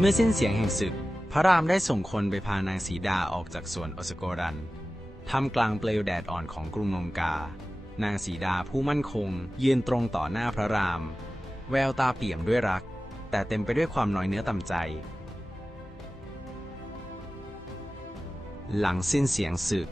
เมื่อสิ้นเสียงแห่งศึก พระรามได้ส่งคนไปพานางสีดาออกจากสวนอสโกรันทำกลางเปลวแดดอ่อนของกรุงลงกา นางสีดาผู้มั่นคง ยืนตรงต่อหน้าพระราม แววตาเปี่ยมด้วยรัก แต่เต็มไปด้วยความน้อยเนื้อต่ำใจ หลังสิ้นเสียงศึก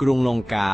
กรุงลงกา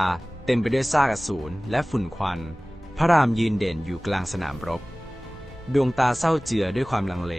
เต็มไปด้วยซากอสูรและฝุ่นควัน พระรามยืนเด่นอยู่กลางสนามรบ ดวงตาเศร้าเจือด้วยความลังเล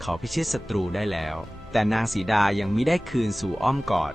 เขาพิชิตศัตรูได้แล้ว แต่นางสีดายังมิได้คืนสู่อ้อมกอด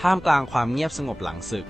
ท่ามกลางความเงียบสงบหลังศึก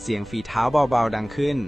เสียงฝีเท้าเบาๆดังขึ้น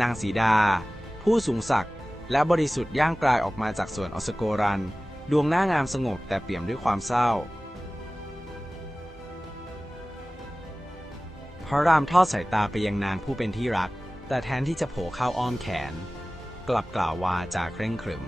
นางสีดา ผู้สูงศักดิ์และบริสุทธิ์ย่างกลายออกมาจากสวนอสโกรัน ดวงหน้างามสงบแต่เปี่ยมด้วยความเศร้า พระรามทอดสายตาไปยังนางผู้เป็นที่รัก แต่แทนที่จะโผล่เข้าอ้อมแขน กลับกล่าววาจาเคร่งขรึม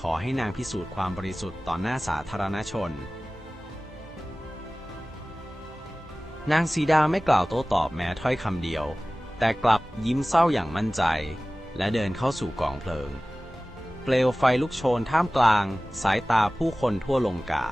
ขอให้นางพิสูจน์ความบริสุทธิ์ต่อหน้าสาธารณชน นางสีดาไม่กล่าวโต้ตอบแม้ถ้อยคำเดียว แต่กลับยิ้มเศร้าอย่างมั่นใจ และเดินเข้าสู่กองเพลิง เปลวไฟลุกโชนท่ามกลาง สายตาผู้คนทั่วลงกา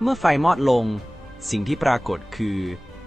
เมื่อไฟมอดลง สิ่งที่ปรากฏคือ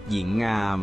หญิงงาม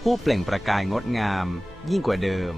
ผู้เปล่งประกายงดงาม ยิ่งกว่าเดิม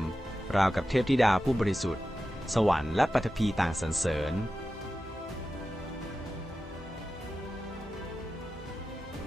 ราวกับเทพธิดาผู้บริสุทธิ์ สวรรค์และปฐพีต่างสรรเสริญ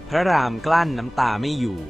พระรามกลั้นน้ำตาไม่อยู่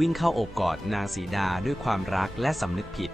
วิ่งเข้าโอบกอดนางสีดาด้วยความรักและสำนึกผิด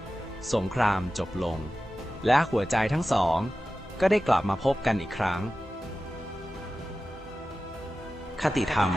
สงครามจบลง และหัวใจทั้งสอง ก็ได้กลับมาพบกันอีกครั้ง คติธรรม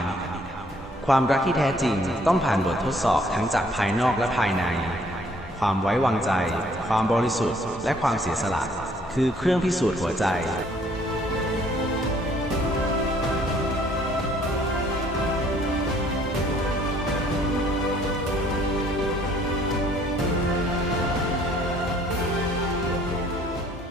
ความรักที่แท้จริงต้องผ่านบททดสอบทั้งจากภายนอกและภายใน ความไว้วางใจ ความบริสุทธิ์ และความเสียสละ คือเครื่องพิสูจน์หัวใจ